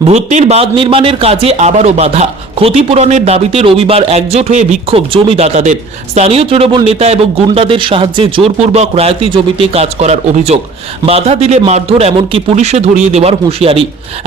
ভূতনির বাঁধ নির্মাণের কাজে আবারও বাধা। ক্ষতিপূরণের দাবিতে রবিবার একজোট হয়ে বিক্ষোভ জমিদাতাদের। স্থানীয় তৃণমূল নেতা এবং গুন্ডাদের সাহায্যে জোরপূর্বক রায়তি জমিতে কাজ করার অভিযোগ। বাধা দিলে মারধর এমনকি পুলিশে ধরিয়ে দেওয়ার হুঁশিয়ারি।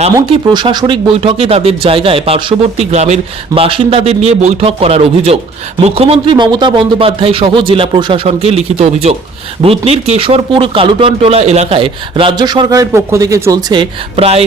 এমনকি প্রশাসনিক বৈঠকে তাদের জায়গায় পার্শ্ববর্তী গ্রামের বাসিন্দাদের নিয়ে বৈঠক করার অভিযোগ। মুখ্যমন্ত্রী মমতা বন্দ্যোপাধ্যায় সহ জেলা প্রশাসনকে লিখিত অভিযোগ। ভূতনির কেশরপুর কালুটনটোলা এলাকায় রাজ্য সরকারের পক্ষ থেকে চলছে প্রায়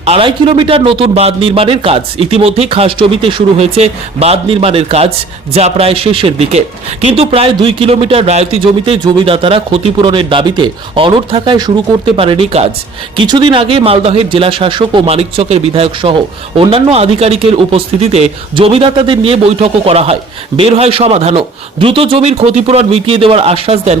আড়াই কিলোমিটার নতুন বাঁধ নির্মাণের কাজ। ইতিমধ্যে খাস জমিতে শুরু হয়েছে বাঁধ নির্মাণের কাজ, যা প্রায় শেষের দিকে। কিন্তু প্রায় দুই কিলোমিটার রায়তি জমিতে জমিদাতারা ক্ষতিপূরণের দাবিতে অনড় থাকায় শুরু করতে পারেনি কাজ। কিছুদিন আগে মালদহের জেলা শাসক ও মানিকচকের বিধায়ক সহ অন্যান্য আধিকারিকের উপস্থিতিতে জমিদাতাদের নিয়ে বৈঠকও করা হয়। বের হয় সমাধানও। দ্রুত জমির ক্ষতিপূরণ মিটিয়ে দেওয়ার আশ্বাস দেন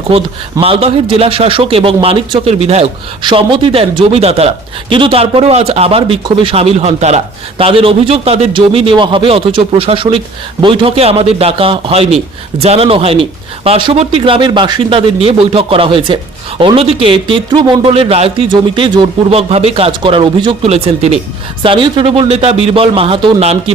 খোদ মালদহের জেলা শাসক এবং মানিকচকের বিধায়ক সম্মতি দেন জমিদাতারা। কিন্তু তারপরেও আজ আবার বিক্ষোভে সামিল হন তারা। তাদের অভিযোগ, তাদের জমি নেওয়া হবে, অথচ প্রশাসনিক বৈঠকে আমাদের ডাকা হয়নি, জানানো হয়নি। পার্শ্ববর্তী গ্রামের বাসিন্দাদের নিয়ে বৈঠক করা হয়েছে। অন্যদিকে, তেত্রু মণ্ডলের রায়তি জমিতে জোরপূর্বকভাবে কাজ করার অভিযোগ তুলেছেন তিনি। স্থানীয় তৃণমূল নেতা বীরবল মাহাতো, নানকি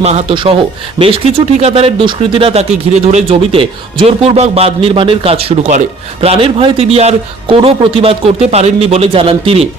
মাহাতো সহ বেশ কিছু ঠিকাদারের দুষ্কৃতীরা তাকে ঘিরে ধরে জমিতে জোরপূর্বক বাঁধ নির্মাণের কাজ শুরু করে। প্রাণের ভয়ে তিনি আর কোনো প্রতিবাদ করতে পারেননি বলে জানান তিনি।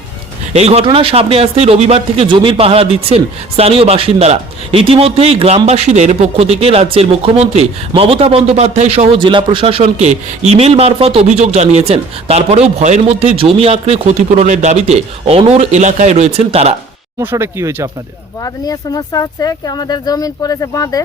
এই ঘটনা সামনে আসতেই রবিবার থেকে জমির পাহারা দিচ্ছেন স্থানীয় বাসিন্দারা। ইতিমধ্যেই গ্রামবাসীদের পক্ষ থেকে রাজ্যের মুখ্যমন্ত্রী মমতা বন্দ্যোপাধ্যায় সহ জেলা প্রশাসনকে ইমেল মারফত অভিযোগ জানিয়েছেন। তারপরেও ভয়ের মধ্যে জমি আঁকড়ে ক্ষতিপূরণের দাবিতে অনর এলাকায় রয়েছেন তারা। সমস্যাটা কি হয়েছে আপনাদের? বাঁধ নিয়ে সমস্যা হচ্ছে কি আমাদের জমিন পড়েছে বাঁধে।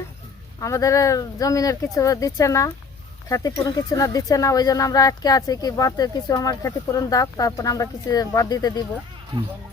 আমাদের জমিনের কিছু দিচ্ছে না ক্ষতিপূরণ কিছু না দিচ্ছে না। ওই জন্য আমরা আটকে আছি কি বাঁধে কিছু আমার ক্ষতিপূরণ দাও তারপর আমরা কিছু বাদ দিতে দিব।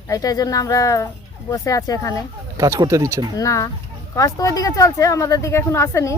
এইটার জন্য আমরা বসে আছি এখানে। কাজ করতে দিচ্ছেন? না? কাজ তো ওইদিকে চলছে আমাদের দিকে এখনও আসেনি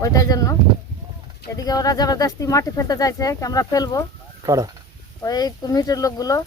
ওইটার জন্য। এদিকে ওরা জবরদস্তি মাটি ফেলতে চাইছে কি আমরা ফেলব। কারা? ওই কমিটির লোকগুলো।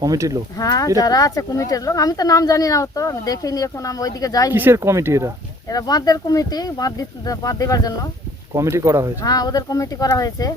কমিটির লোক? হ্যাঁ যারা আছে কমিটির লোক। আমি তো নাম জানি না তো আমি দেখিনি এখন আমি ওইদিকে যাইনি। কিসের কমিটি এটা এরা বাঁধের কমিটি বাঁধ বাঁধ দেবার জন্য। কমিটি করা হয়েছে? হ্যাঁ ওদের কমিটি করা হয়েছে।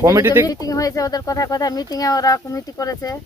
কমিটিতে- মিটিং হয়েছে ওদের কথায় কথায় মিটিং এ ওরা কমিটি করেছে।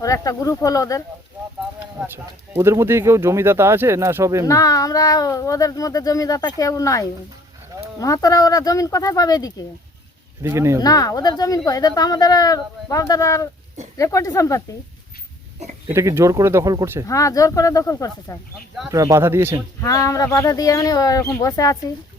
ওরা একটা গ্রুপ হলো ওদের। আচ্ছা ওদের মধ্যে কেউ জমিদাতা আছে না সব এমনি? না আমরা ওদের মধ্যে জমিদাতা কেউ নাই। মাহাতরা ওরা জমিন কোথায় পাবে এদিকে। না ওদের জমিন কই এদের তো আমাদের বাপদাদার রেকর্ডি সম্পত্তি। এটা কি জোর করে দখল করছে? হ্যাঁ জোর করে দখল করছে স্যার। আপনারা বাধা দিয়েছেন? হ্যাঁ আমরা বাধা দিয়ে এমনি ওরকম বসে আছি। আচ্ছা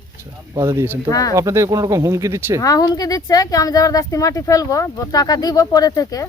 বাধা দিয়েছেন। তো হ্যাঁ। আপনাদের কোনো রকম হুমকি দিচ্ছে? হ্যাঁ হুমকি দিচ্ছে কি আমি জবরদস্তি মাটি ফেলব টাকা দিব পরে থেকে।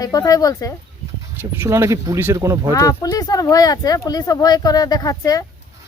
এই কথাই বলছে। আচ্ছা, শুনলাম নাকি পুলিশের কোনো ভয় হ্যাঁ পুলিশের ভয় আছে। পুলিশও ভয় করে দেখাচ্ছে।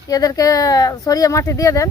এদেরকে সরিয়ে মাটি দিয়ে দেন।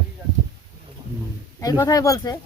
এই কথাই বলছে।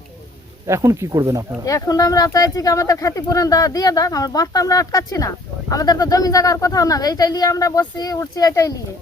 এখন কি করবেন আপনারা? এখন আমরা চাইছি কি আমাদের ক্ষতিপূরণ দা- দিয়ে দাও। আমার বাঁধ আমরা আটকাচ্ছি না। আমাদের তো জমি জায়গার কোথাও না। এইটাই নিয়ে আমরা বসছি উঠছি এটাই নিয়ে।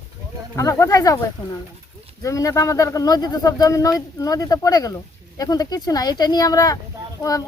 আমরা কোথায় যাব এখন আমরা? জমিনে তো আমাদের নদীতে সব জমি নদী- নদীতে পড়ে গেল। এখন তো কিছু না এটা নিয়ে আমরা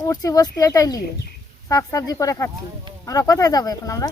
উঠছি বসছি এটাই নিয়ে শাক সবজি করে খাচ্ছি। আমরা কোথায় যাব এখন আমরা?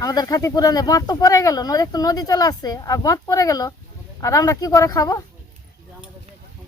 আমাদের ক্ষতিপূরণে বাঁধ তো পড়ে গেল নদী একটু নদী চলে আসছে আর বাঁধ পড়ে গেল আর আমরা কি করে খাব?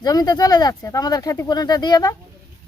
জমিতে চলে যাচ্ছে তো আমাদের ক্ষতিপূরণটা দিয়ে দাও।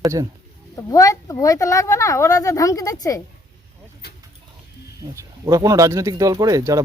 আছেন তো ভয় ভয় তো লাগবে না ওরা যে ধমকি দিচ্ছে। আচ্ছা। ওরা কোনো রাজনৈতিক দল করে যারা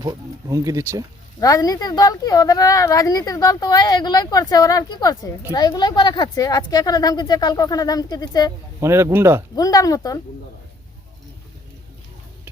হুমকি দিচ্ছে? রাজনীতির দল কি? ওদের রাজনীতির দল তো ওই এগুলোই করছে ওরা আর কি করছে? ওরা এগুলোই করে খাচ্ছে। আজকে এখানে ধমকি দিচ্ছে কালকে ওখানে ধমকি দিচ্ছে। মানে এরা গুন্ডা? গুন্ডার মতন।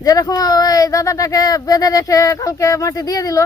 যেরকম ওই দাদাটাকে বেঁধে রেখে কালকে মাটি দিয়ে দিল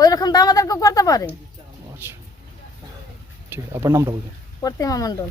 ওই রকম তো আমাদেরকে করতে পারে। আচ্ছা। ঠিক আপনার নামটা বলবেন প্রতিমা মণ্ডল।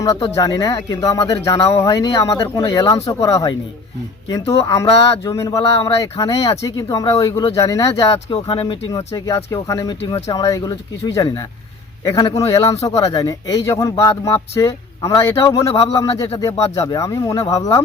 আমরা তো জানি না কিন্তু আমাদের জানাও হয়নি আমাদের কোনো এলাউন্সও করা হয়নি। কিন্তু আমরা জমিনওয়ালা আমরা এখানেই আছি কিন্তু আমরা ওইগুলো জানি না যে আজকে ওখানে মিটিং হচ্ছে কি আজকে ওখানে মিটিং হচ্ছে আমরা এগুলো কিছুই জানি না। এখানে কোনো এলাউন্সও করা যায়নি। এই যখন বাদ মাপছে আমরা এটাও মনে ভাবলাম না যে এটা দিয়ে বাদ যাবে। আমি মনে ভাবলাম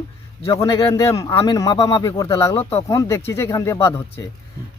যখন এখান দিয়ে আমিন মাপামাপি করতে লাগল তখন দেখছি যে এখান দিয়ে বাদ হচ্ছে।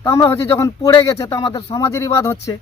তো আমরা হচ্ছে যখন পড়ে গেছে তো আমাদের সমাজেরই বাদ হচ্ছে।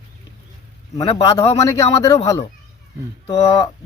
মানে বাদ হওয়া মানে কি আমাদেরও ভালো। তো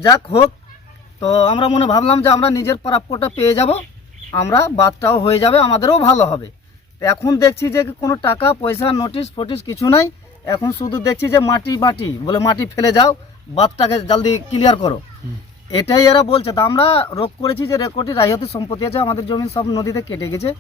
যাক হোক তো আমরা মনে ভাবলাম যে আমরা নিজের প্রাপ্যটা পেয়ে যাব আমরা বাদটাও হয়ে যাবে আমাদেরও ভালো হবে। তো এখন দেখছি যে কোনো টাকা পয়সা নোটিশ ফটিস কিছু নাই। এখন শুধু দেখছি যে মাটি মাটি বলে মাটি ফেলে যাও বাদটাকে জলদি ক্লিয়ার করো। এটাই এরা বলছে। তো আমরা রোগ করেছি যে রেকর্ডে রায়তি সম্পত্তি আছে আমাদের জমি সব নদীতে কেটে গেছে।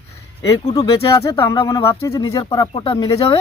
এইটুকু বেঁচে আছে তো আমরা মনে ভাবছি যে নিজের প্রাপ্যটা মিলে যাবে।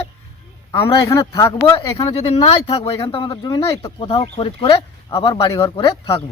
আমরা এখানে থাকব এখানে যদি নাই থাকব এখানে তো আমাদের জমি নাই তো কোথাও খরিদ করে আবার বাড়িঘর করে থাকব।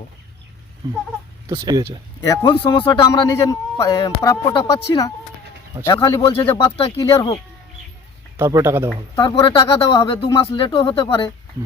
এখন সমস্যাটা আমরা নিজের প্রাপ্যটা পাচ্ছি না। আচ্ছা। খালি বলছে যে বাদটা ক্লিয়ার হোক। তারপরে টাকা দেওয়া হবে। তারপরে টাকা দেওয়া হবে দু মাস লেটও হতে পারে।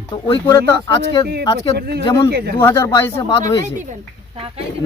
তো ওই করে তো আজকে আজকে যেমন দু হাজার বাইশে বাদ হয়েছে।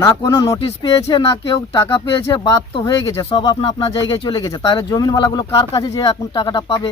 না কোনো নোটিশ পেয়েছে না কেউ টাকা পেয়েছে বাদ তো হয়ে গেছে সব আপনা আপনার জায়গায় চলে গেছে। তাহলে জমিনওয়ালাগুলো কার কাছে যে এখন টাকাটা পাবে?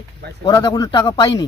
ওরা তো এখন টাকা পায়নি।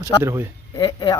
আচ্ছা,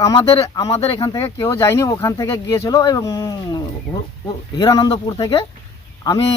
আমাদের আমাদের এখান থেকে কেউ যায়নি ওখান থেকে গিয়েছিল এবং হিরানন্দপুর থেকে আমি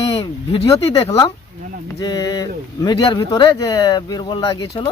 ভিডিওতেই দেখলাম যে মিডিয়ার ভিতরে যে বীরবল্লা গিয়েছিল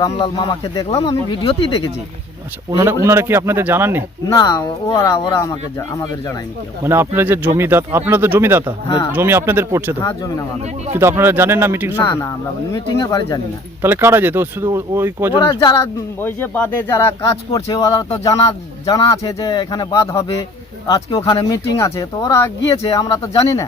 রামলাল মামাকে দেখলাম আমি ভিডিওতেই দেখেছি। আচ্ছা ওনারা ওনারা কি আপনাদের জানাননি? না ওরা ওরা আমাকে জা- আমাদের জানায়নি কেউ। মানে আপনারা যে জমিদাতা আপনারা তো জমিদাতা মানে হ্যাঁ। জমি আপনাদের পড়ছে তো? হ্যাঁ আমাদের কিন্তু আপনারা জানেন না মিটিং না না আমরা মিটিং এর বাড়ি জানি না। তাহলে কারা যেত? শুধু ওই কজন ওরা যারা ওই যে বাদে যারা কাজ করছে ওরা তো জানা জানা আছে যে এখানে বাদ হবে আজকে ওখানে মিটিং আছে। তো ওরা গিয়েছে আমরা তো জানি না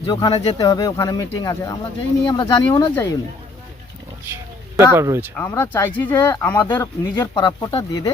যে ওখানে যেতে হবে ওখানে মিটিং আছে। আমরা যাইনি আমরা জানিও না যাইও না। ব্যাপার রয়েছে। আমরা চাইছি যে আমাদের নিজের প্রাপ্যটা দিয়ে দে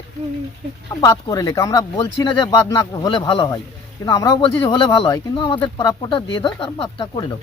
বাদ করে লেখ। আমরা বলছি না যে বাদ না হলে ভালো হয় কিন্তু আমরাও বলছি যে হলে ভালো হয় কিন্তু আমাদের প্রাপ্যটা দিয়ে দাও তার বাদটা করে দাও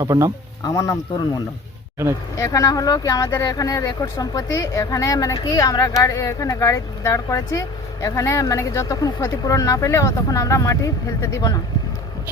আপনার নাম? আমার নাম তরুণ মণ্ডল। এখানে এখানে হলো কি আমাদের এখানে রেকর্ড সম্পত্তি এখানে মানে কি আমরা গাড়ি এখানে গাড়ি দাঁড় করেছি এখানে মানে কি যতক্ষণ ক্ষতিপূরণ না পেলে অতক্ষণ আমরা মাটি ফেলতে দিব না।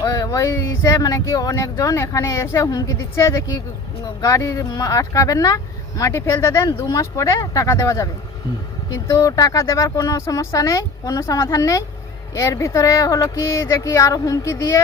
ওই ওই ইসে মানে কি অনেকজন এখানে এসে হুমকি দিচ্ছে যে কি গাড়ি আটকাবেন না মাটি ফেলতে দেন দু মাস পরে টাকা দেওয়া যাবে। কিন্তু টাকা দেবার কোনো সমস্যা নেই কোনো সমাধান নেই। এর ভিতরে হলো কি যে কি আরও হুমকি দিয়ে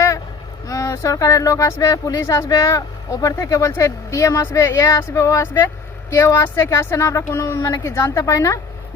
সরকারের লোক আসবে পুলিশ আসবে ওপর থেকে বলছে ডিএম আসবে এ আসবে ও আসবে। কেউ আসছে কে আসছে না আমরা কোনো মানে কি জানতে পাই না।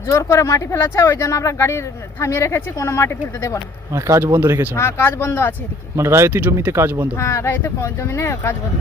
জোর করে মাটি ফেলাচ্ছে ওই জন্য আমরা গাড়ি থামিয়ে রেখেছি কোনো মাটি ফেলতে দেবো না। মানে কাজ বন্ধ রেখেছেন? হ্যাঁ কাজ বন্ধ আছে মানে রায়তি জমিতে কাজ বন্ধ? হ্যাঁ রাইতে জমিনে কাজ বন্ধ।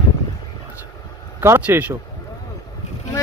কার চেয়ে এসব?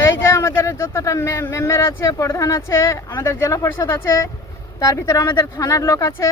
এই যে আমাদের যতটা মেম্বার আছে প্রধান আছে আমাদের জেলা পরিষদ আছে তার ভিতরে আমাদের থানার লোক আছে।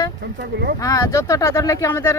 হ্যাঁ যতটা ধরলে কি আমাদের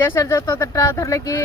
দেশের যতটা ধরলে কি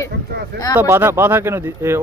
বাধা বাধা কেন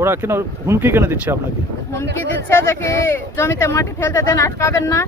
ওরা কেন হুমকি কেন দিচ্ছে আপনাকে? হুমকি দিচ্ছে যে কি জমিতে মাটি ফেলতে দেন আটকাবেন না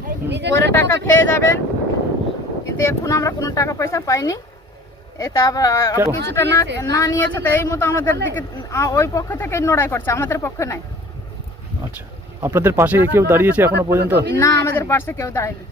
পরে টাকা খেয়ে যাবেন। কিন্তু এখন আমরা কোনো টাকা পয়সা পাইনি। এটা কিছুটা না নিয়েছে তো এই মতো আমাদের দিকে ওই পক্ষ থেকে লড়াই করছে আমাদের পক্ষে নাই। আচ্ছা আপনাদের পাশে কেউ দাঁড়িয়েছে এখনও পর্যন্ত? না আমাদের পাশে কেউ দাঁড়ায়নি।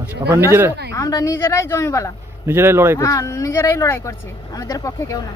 আচ্ছা আপনারা নিজেরা আমরা নিজেরাই জমিওয়ালা। নিজেরাই লড়াই করছেন? হ্যাঁ নিজেরাই লড়াই করছি। আমাদের পক্ষে কেউ না।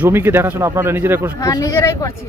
জমিকে দেখাশোনা আপনারা নিজেরাই করছেন হ্যাঁ নিজেরাই করছি।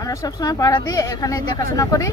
আমরা সবসময় পাড়া দিয়ে এখানে দেখাশোনা করি।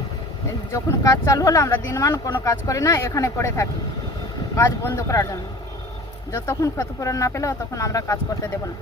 যখন কাজ চালু হলো আমরা দিনমান কোনো কাজ করি না এখানে পড়ে থাকি। কাজ বন্ধ করার জন্য। যতক্ষণ ক্ষতিপূরণ না পেলে তখন আমরা কাজ করতে দেবো না।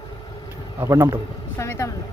আপনার নামটা সমিতা মন্ডল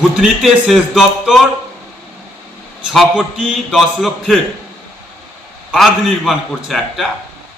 ভূতনিতে শেষ দপ্তর ছ কোটি দশ লক্ষের বাঁধ নির্মাণ করছে একটা।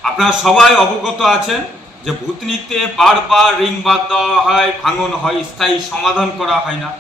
আপনারা সবাই অবগত আছেন যে ভূতনিতে বারবার রিং বাঁধ দেওয়া হয়, ভাঙন হয়, স্থায়ী সমাধান করা হয় না।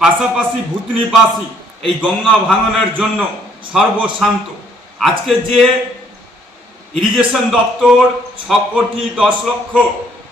পাশাপাশি ভূতনিবাসী এই গঙ্গা ভাঙনের জন্য সর্বশান্ত। আজকে যে ইরিগেশন দপ্তর ছ কোটি দশ লক্ষ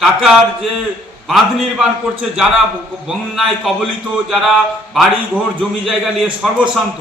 টাকার যে বাঁধ নির্মাণ করছে, যারা বন্যায় কবলিত, যারা বাড়ি ঘর জমি জায়গা নিয়ে সর্বশান্ত,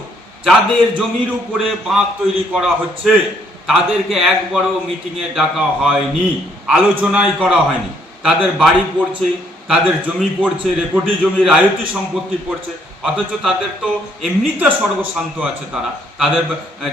যাদের জমির উপরে বাঁধ তৈরি করা হচ্ছে, তাদেরকে এক বড় মিটিংয়ে ডাকা হয়নি, আলোচনাই করা হয়নি। তাদের বাড়ি পড়ছে, তাদের জমি পড়ছে, রেকর্ডি জমির আয়তি সম্পত্তি পড়ছে অথচ তাদের তো এমনিতে সর্বশান্ত আছে তারা। তাদের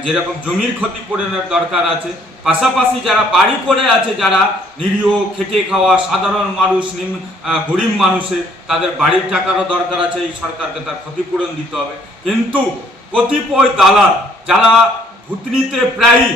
যেরকম জমির ক্ষতিপূরণের দরকার আছে, পাশাপাশি যারা বাড়ি করে আছে, যারা নিরীহ, খেটে খাওয়া, সাধারণ মানুষ, নিম গরিব মানুষের, তাদের বাড়ির টাকারও দরকার আছে, এই সরকারকে তার ক্ষতিপূরণ দিতে হবে। কিন্তু কতিপয় দালাল, যারা ভুতনিতে প্রায়ই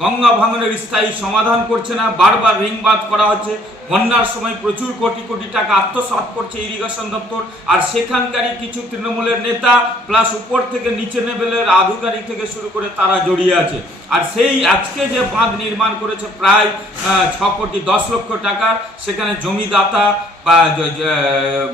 গঙ্গা ভাঙনের স্থায়ী সমাধান করছে না, বারবার রিংবাদ করা হচ্ছে। বন্যার সময় প্রচুর কোটি কোটি টাকা আত্মসাৎ করছে ইরিগেশন দপ্তর। আর সেখানকারই কিছু তৃণমূলের নেতা প্লাস উপর থেকে নিচে নেবেলের আধিকারিক থেকে শুরু করে তারা জড়িয়ে আছে। আর সেই আজকে যে বাঁধ নির্মাণ করেছে প্রায় ছ কোটি দশ লক্ষ টাকার সেখানে জমিদাতা বা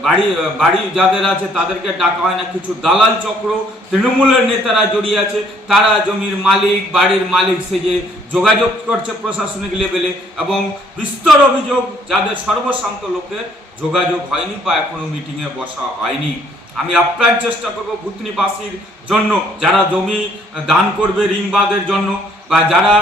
বাড়ি বাড়ি যাদের আছে তাদেরকে ডাকা হয় না, কিছু দালাল চক্র, তৃণমূলের নেতারা জড়িয়ে আছে, তারা জমির মালিক, বাড়ির মালিক সেজে যোগাযোগ করছে প্রশাসনিক লেভেলে, এবং বিস্তর অভিযোগ যাদের সর্বশান্ত লোকের যোগাযোগ হয়নি বা এখনও মিটিংয়ে বসা হয়নি। আমি আপ্রাণ চেষ্টা করব ভূতনিবাসীর জন্য, যারা জমি দান করবে রিংবাদের জন্য বা যারা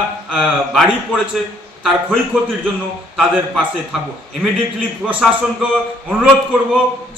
বাড়ি পড়েছে তার ক্ষয়ক্ষতির জন্য তাদের পাশে থাকব। ইমিডিয়েটলি প্রশাসনকে অনুরোধ করব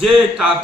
যে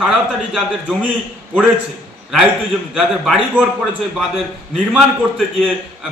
তাড়াতাড়ি যাদের জমি পড়েছে রায়িত জমি, যাদের বাড়িঘর পড়েছে বাঁধের নির্মাণ করতে গিয়ে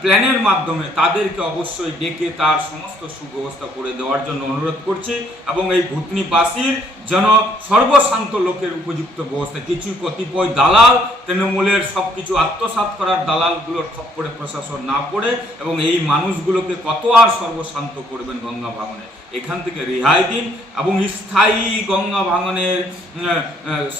প্ল্যানের মাধ্যমে তাদেরকে অবশ্যই ডেকে তার সমস্ত সুব্যবস্থা করে দেওয়ার জন্য অনুরোধ করছি এবং এই ভূতনিবাসীর যেন সর্বশান্ত লোকের উপযুক্ত ব্যবস্থা। কিছু কতিপয় দালাল, তৃণমূলের সব কিছু আত্মসাৎ করার দালালগুলোর খপ্পরে প্রশাসন না পড়ে এবং এই মানুষগুলোকে কত আর সর্বশান্ত করবেন গঙ্গা ভাঙনে? এখান থেকে রেহাই দিন এবং স্থায়ী গঙ্গা ভাঙনের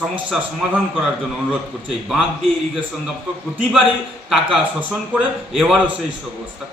সমস্যা সমাধান করার জন্য অনুরোধ করছে। এই বাঁধ দিয়ে ইরিগেশন দপ্তর প্রতিবারই টাকা শোষণ করে এবারও সেই ব্যবস্থা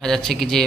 দেখা যাচ্ছে কি যে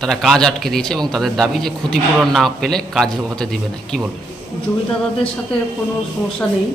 তারা কাজ আটকে দিয়েছে এবং তাদের দাবি যে ক্ষতিপূরণ না পেলে কাজ হতে দিবে না। কি বলবেন? জমিদারদের সাথে কোনো সমস্যা নেই।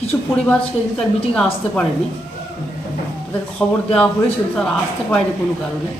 কিছু পরিবার সেদিনকার মিটিংয়ে আসতে পারেনি। তাদের খবর দেওয়া হয়েছিল তারা আসতে পারেনি কোনো কারণে।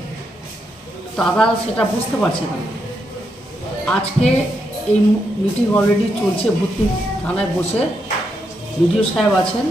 তারা সেটা বুঝতে পারছে না। আজকে এই মিটিং অলরেডি চলছে ভর্তি থানায় বসে। বিডিও সাহেব আছেন,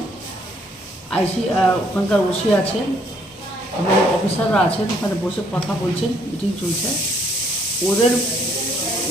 আইসি ওখানকার ওসি আছেন। এবং অফিসাররা আছেন, ওখানে বসে কথা বলছেন মিটিং চলছে। ওদের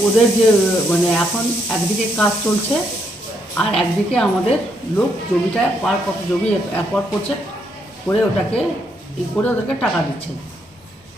ওদের যে মানে এখন একদিকে কাজ চলছে, আর একদিকে আমাদের লোক জমিটা পার কত জমি অ্যাকোয়ার করছে, করে ওটাকে ই করে ওদেরকে টাকা দিচ্ছেন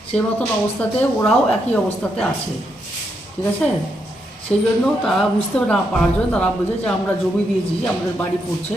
সেই মতন অবস্থাতে ওরাও একই অবস্থাতে আছে। ঠিক আছে? সেই জন্য তারা বুঝতে না পারার জন্য তারা বলছে যে, আমরা জমি দিয়েছি, আমাদের বাড়ি পড়ছে,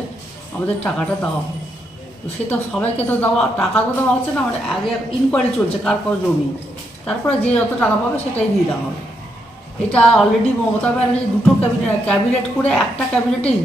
আমাদের টাকাটা দেওয়া হবে। তো সে তো সবাইকে তো দেওয়া টাকা তো দেওয়া হচ্ছে না মানে আগে ইনকোয়ারি চলছে কার কত জমি। তারপরে যে যত টাকা পাবে সেটাই দিয়ে দেওয়া হবে। এটা অলরেডি মমতা ব্যানার্জি দুটো ক্যাবিনেট ক্যাবিনেট করে একটা ক্যাবিনেটেই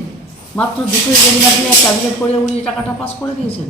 মাত্র দুটো ক্যাবিনেট নিয়ে ক্যাবিনেট করে উনি টাকাটা পাস করে দিয়েছেন।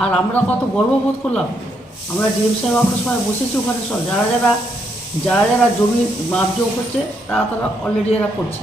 আর আমরা কত গর্ববোধ করলাম। আমরা ডিএম সাহেব, আমরা সবাই বসেছি ওখানে সব। যারা যারা যারা যারা জমি মাপজোগ করছে, তারা তারা অলরেডি এরা করছে।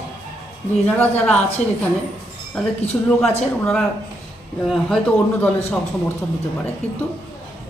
কিন্তু এনারা যারা আছেন এখানে, তাদের কিছু লোক আছেন, ওনারা হয়তো অন্য দলের সব সমর্থন হতে পারে, কিন্তু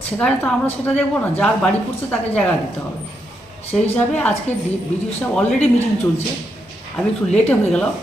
সেখানে তো আমরা সেটা দেখব না। যার বাড়ি পড়ছে তাকে জায়গা দিতে হবে। সেই হিসাবে আজকে বিডিও সাহেব অলরেডি মিটিং চলছে। আমি একটু লেটে হয়ে গেলাম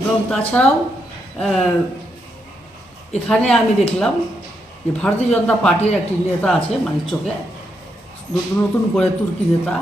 এবং তাছাড়াও এখানে আমি দেখলাম যে ভারতীয় জনতা পার্টির একটি নেতা আছে মানিক চোখে, নতুন নতুন করে তুর্কি নেতা।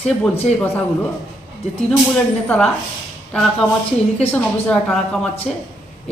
সে বলছে এই কথাগুলো যে, তৃণমূলের নেতারা টাকা কামাচ্ছে ইরিগেশন অফিসাররা টাকা কামাচ্ছে।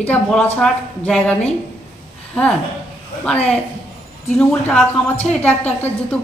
এটা বলা ছাড়া জায়গা নেই। হ্যাঁ মানে তৃণমূল টাকা কামাচ্ছে, এটা একটা একটা যেহেতু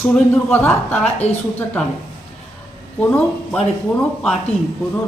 শুভেন্দুর কথা, তারা এই সূত্রে টানে। কোনো মানে কোনো পার্টি, কোনো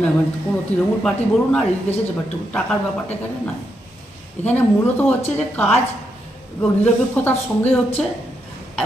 মানে কোনো তৃণমূল পার্টি বলুন আর ইরিগেশন ব্যাপারটা টাকার ব্যাপারটা এখানে না এখানে মূলত হচ্ছে যে কাজ এবং নিরপেক্ষতার সঙ্গে হচ্ছে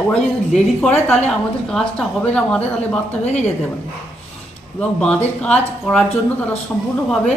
ওরা যদি দেরি করে, তাহলে আমাদের কাজটা হবে না বাঁধে, তাহলে বাঁধটা ভেঙে যেতে পারে। এবং বাঁধের কাজ করার জন্য তারা সম্পূর্ণভাবে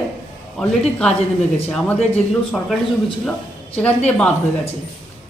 অলরেডি কাজে নেমে গেছে। আমাদের যেগুলো সরকারি জমি ছিল, সেখান দিয়ে বাঁধ হয়ে গেছে।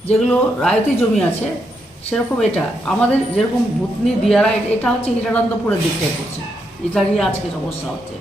যেগুলো রায়তি জমি আছে, সেরকম এটা। আমাদের যেরকম ভূতনি দিয়ারা, এটা হচ্ছে হিরানন্দপুরের দিকটায় করছে। এটারই আজকে সমস্যা হচ্ছে।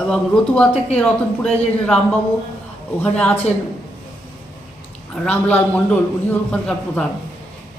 এবং রতুয়া থেকে রতনপুরে যে রামবাবু ওখানে আছেন, রামলাল মণ্ডল, উনিও ওখানকার প্রধান।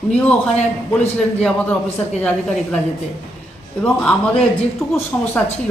উনিও ওখানে বলেছিলেন যে আমাদের অফিসারকে যে আধিকারিকরা যেতে। এবং আমাদের যেটুকু সমস্যা ছিল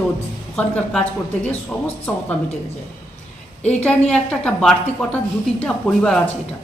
ওখানকার কাজ করতে গিয়ে সমস্ত সমস্যা মিটে গেছে। এইটা নিয়ে একটা একটা বাড়তি কটা দু তিনটা পরিবার আছে এটা।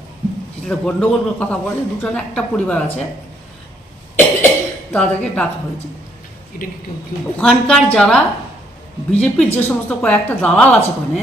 সেটা গণ্ডগোল কথা বলে দুটো না একটা পরিবার আছে। তাদেরকে ডাকা হয়েছে। ওখানকার যারা বিজেপির যে সমস্ত কয়েকটা দালাল আছে ওখানে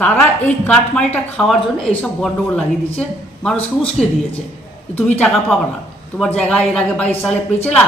তারা এই কাঠমারিটা খাওয়ার জন্য এইসব গণ্ডগোল লাগিয়ে দিয়েছে। মানুষকে উস্কে দিয়েছে তুমি টাকা পাবা না। তোমার জায়গায় এর আগে বাইশ সালে পেয়েছিলা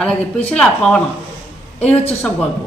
তার আগে পেয়েছিল আর পাওয়া না। এই হচ্ছে সব গল্প।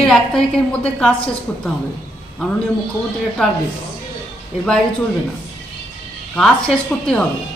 এর এক তারিখের মধ্যে কাজ শেষ করতে হবে। মাননীয় মুখ্যমন্ত্রীর টার্গেট এর বাইরে চলবে না। কাজ শেষ করতে হবে।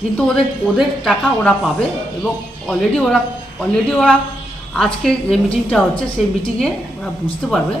কিন্তু ওদের ওদের টাকা ওরা পাবে এবং অলরেডি ওরা অলরেডি ওরা আজকে যে মিটিংটা হচ্ছে সেই মিটিংয়ে ওরা বুঝতে পারবে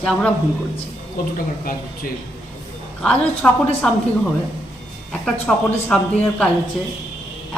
যে আমরা ভুল করছি। কত টাকার কাজ হচ্ছে? কাজ ওই ছ কোটি সামথিং হবে। একটা ছ কোটি সামথিংয়ের কাজ হচ্ছে।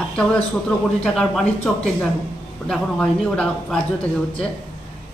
একটা হবে সতেরো কোটি টাকার বাণিজ্য টেন্ডার ওটা এখনও হয়নি ওটা রাজ্য থেকে হচ্ছে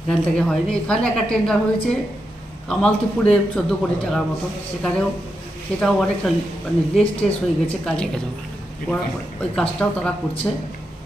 এখান থেকে হয়নি। এখানে একটা টেন্ডার হয়েছে কামালতিপুরে চোদ্দ কোটি টাকার মতো সেখানেও সেটাও অনেকটা মানে লেস টেস হয়ে গেছে কাজে। ওই কাজটাও তারা করছে।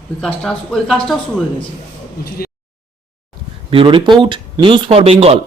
ওই কাজটা ওই কাজটাও শুরু হয়ে গেছে। Bureau report news for Bengal.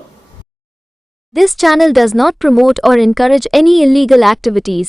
This channel does not promote or encourage any illegal activities.